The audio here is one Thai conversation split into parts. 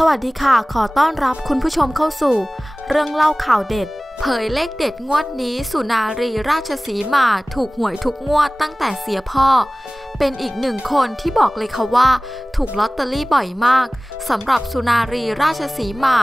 สวัสดีค่ะ ขอต้อนรับคุณผู้ชมเข้าสู่ เรื่องเล่าข่าวเด็ด เผยเลขเด็ดงวดนี้ สุนารีราชสีมาถูกหวยทุกงวดตั้งแต่เสียพ่อ เป็นอีกหนึ่งคนที่บอกเลยค่ะว่า ถูกลอตเตอรี่บ่อยมากสำหรับสุนารีราชสีมา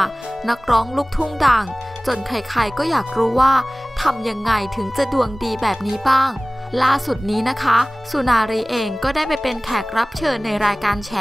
นักร้องลูกทุ่งดัง จนใครๆก็อยากรู้ว่าทำยังไงถึงจะดวงดีแบบนี้บ้าง ล่าสุดนี้นะคะ สุนารีเองก็ได้ไปเป็นแขกรับเชิญในรายการแฉ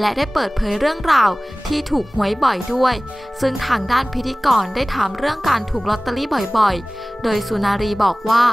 และได้เปิดเผยเรื่องราวที่ถูกหวยบ่อยด้วย ซึ่งทางด้านพิธีกรได้ถามเรื่องการถูกลอตเตอรี่บ่อยๆ โดยสุนารีบอกว่า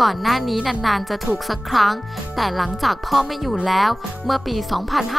ก่อนหน้านี้นานๆจะถูกสักครั้ง แต่หลังจากพ่อไม่อยู่แล้ว เมื่อปี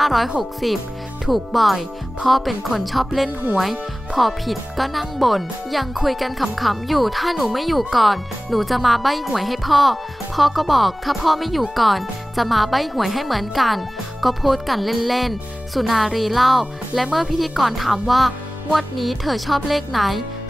2560 ถูกบ่อย พ่อเป็นคนชอบเล่นหวย พอผิดก็นั่งบน่นยังคุยกันขำๆอยู่ถ้าหนูไม่อยู่ก่อน หนูจะมาใบ้หวยให้พ่อ พ่อก็บอกถ้าพ่อไม่อยู่ก่อน จะมาใบ้หวยให้เหมือนกัน ก็พูดกันเล่นๆ สุนารีเล่า และเมื่อพิธีกรถามว่างวดนี้เธอชอบเลขไหน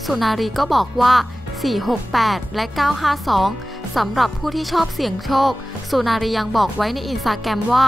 สุนารีก็บอกว่า 468 และ 952 สำหรับผู้ที่ชอบเสี่ยงโชค สุนารียังบอกไว้ในอินสตาแกรมว่า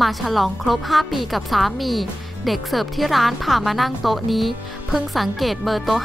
มาฉลองครบ 5 ปีกับสามี เด็กเสิร์ฟที่ร้านพามานั่งโต๊ะนี้ เพิ่งสังเกตเบอร์โต๊ะ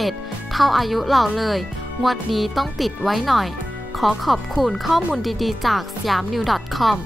51 เท่าอายุเราเลย งวดนี้ต้องติดไว้หน่อย ขอขอบคุณข้อมูลดีๆ จากสยามนิว .com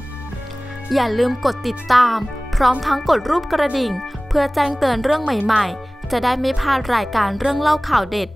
อย่าลืมกดติดตาม พร้อมทั้งกดรูปกระดิ่ง เพื่อแจ้งเตือนเรื่องใหม่ๆ จะได้ไม่พลาดรายการเรื่องเล่าข่าวเด็ด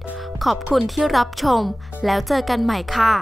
ขอบคุณที่รับชม แล้วเจอกันใหม่ค่ะ